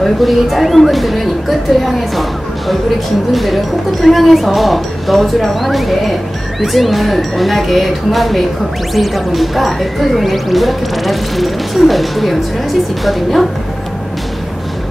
얼굴이 짧은 분들은 이 끝을 향해서 얼굴이 긴 분들은 코끝을 향해서 넣어주라고 하는데 요즘은 워낙에 동안 메이크업 기세이다 보니까 애플존에 동그랗게 발라주시는 게 훨씬 더 예쁘게 연출을 하실 수 있거든요.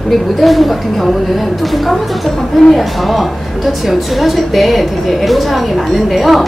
우리 모델분 같은 경우는 조금 까무잡잡한 편이라서 터치 연출하실 때 되게 애로사항이 많은데요.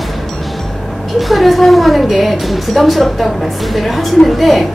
핑크를 사용하는 게 좀 부담스럽다고 말씀들을 하시는데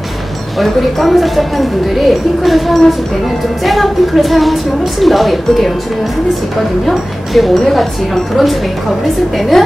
얼굴이 까무잡잡한 분들이 핑크를 사용하실 때는 좀 쨍한 핑크를 사용하시면 훨씬 더 예쁘게 연출을 하실 수 있거든요. 그리고 오늘같이 이런 브론즈 메이크업을 했을 때는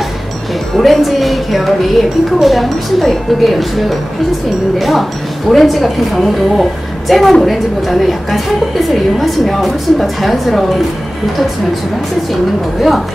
네, 오렌지 계열이 핑크보다는 훨씬 더 예쁘게 연출을 하실 수 있는데요. 오렌지 같은 경우도 쨍한 오렌지보다는 약간 살구빛을 이용하시면 훨씬 더 자연스러운 볼터치 연출을 하실 수 있는 거고요.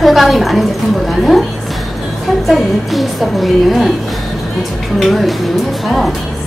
펄감이 많은 제품보다는 살짝 윤기 있어 보이는 이 제품을 이용해서.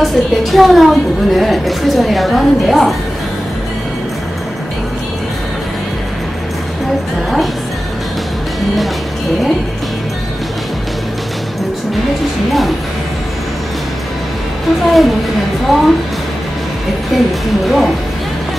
웃었을 때 튀어나온 부분을 애플존이라고 하는데요. 살짝 동그랗게 연출을 해주시면 화사해 보이면서 앳된 느낌으로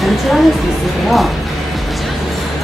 연출하실 수 있으세요.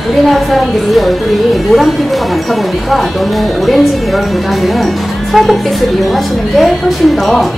우리나라 사람들이 얼굴이 노란 피부가 많다 보니까 너무 오렌지 계열보다는 살구빛을 이용하시는 게 훨씬 더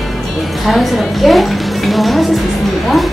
자연스럽게 운영을 하실 수 있습니다.